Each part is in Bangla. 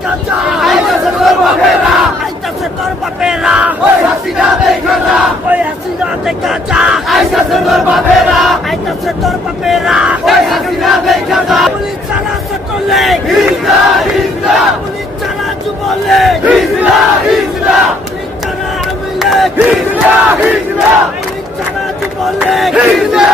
যা আইতাছে তোর বাপেরা আইতাছে তোর বাপেরা ওই হাসিনা দেখা যা ওই হাসিনা দেখা যা আইতাছে তোর বাপেরা আইতাছে তোর বাপেরা ওই হাসিনা দেখা যা পুলিশ চালা সকলে হিজলা হিজলা পুলিশ চালা যুবলে। হিজলা হিজলা পুলিশ চালা আমিলে হিজলা হিজলা পুলিশ চালা যুবলে হিজলা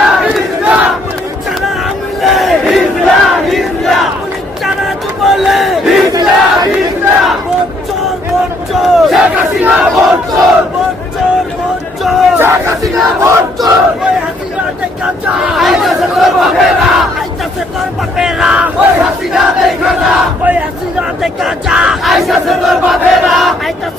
হিজলা পুলিশ চালা আমিলে হিজলা হিজলা পুলিশ চালা যুবলে হিজলা হিজলা বচ্চর বচ্চর শেখ হাসিনা বঞ্চন বচ্চর বচ্চর শেখ হাসিনা বঞ্চন ওই